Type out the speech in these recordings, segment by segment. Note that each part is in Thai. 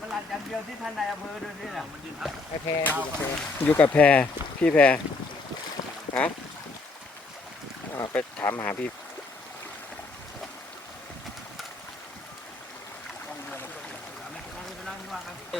ประหลัดอย่างเดียวที่ท่านนายอำเภอด้วยนี่แหละแพรอยู่กับแพรพี่แพรฮะอ่าไปถามหาพี่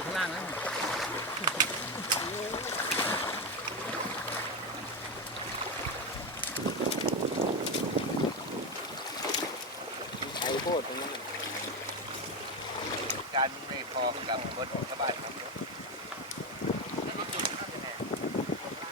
ข้างล่างนะ พดตรงนั้นการไม่พอกับรถของชาวบ้านครับ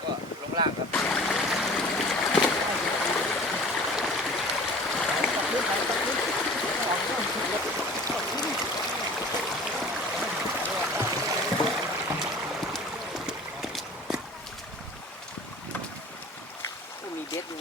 ก็ลงล่างครับมีเบ็ดอยู่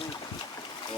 ต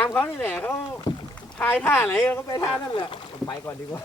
ามเขานี่แหละเขาทายท่าไหนเขาไปท่านั่นแหละผมไปก่อนดีกว่า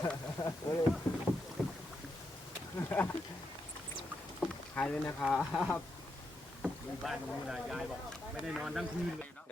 ขายเลยนะครับเดี๋ย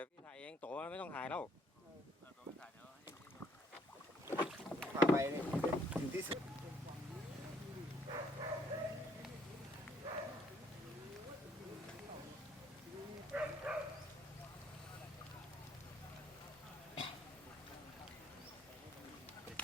วพี่ถ่ายเองโตไม่ต้องถ่ายแล้วพาไปนี่ถึงที่สุด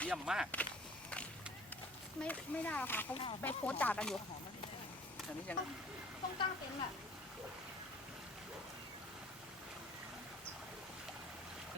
ยี่ยมมาก ไม่ไม่ได้หรอกค่ะเขาไปโพสต์ด่ากันอยู่อันนี้ยังต้องตั้งเต็นท์อะ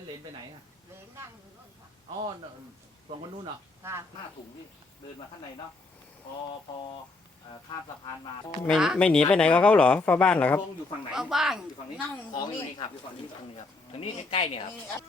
เลนไปไหนอะเหลนนั่งอยู่นู่นค่ะอ๋อสองคนนู้นเหรอค่ะหน้าถุงที่เดินมาข้างในเนาะพอพอเอ่อข้ามสะพานมาไม่ไม่หนีไปไหนกับเขาเหรอเฝ้าบ้านเหรอครับลงอยู่ฝั่งไหนเอาบ้านอยู่ฝั่งนี้นั่งของอยู่นี่นี่ครับอยู่ฝั่งนี้ฝั่งนี้ครับอันนี้ใกล้ๆเนี่ยครับ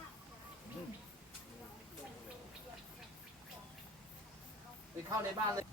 ไปเข้าในบ้านเลย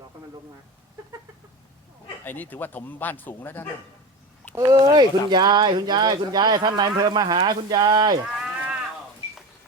รอให้มันลงมา ไอ้นี่ถือว่าถมบ้านสูงแล้วด้านนั้นเอ้ย คุณยายคุณยายคุณยายท่านนายอำเภอมาหาคุณยาย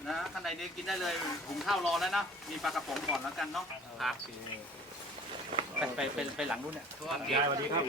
นะข้างในนี้กินได้เลยหุงข้าวรอแล้วนะ มีปลากระป๋องก่อนแล้วกันเนาะครับไปไปไปไปหลังนู้นเนี่ยยายสวัสดีครับ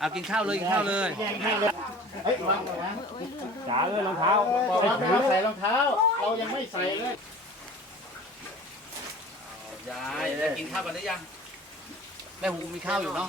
เอากินข้าวเลยกินข้าวเลย เฮ้ยมาจ๋าเอ้ยรองเท้าบอกว่าไม่เอาใส่รองเท้า เรายังไม่ใส่เลย ยายได้กินข้าวกันหรือยัง แม่หูมีข้าวอยู่เนาะ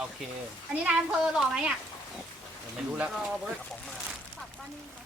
โอเคอันนี้นายอำเภอหล่อไหมอะไม่รู้แล้วฝากบ้านนี่ไหม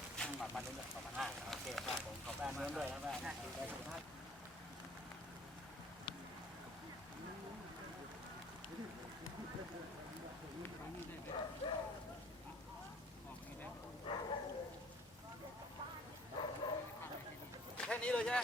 แค่นี้เลยใช่ไหม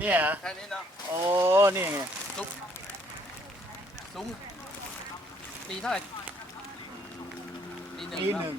เนี่ยเหรอแค่นี้เนาะโอ้นี่ไงสูงปีเท่าไหร่ปีหนึ่งปีหนึ่ง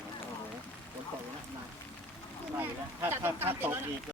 แม่ถ้าจะถ้าต้องกาถ้ารตเต็นท์กแล้วอีก